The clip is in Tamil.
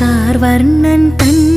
കാർവർണ്ണൻ തന്നുടെ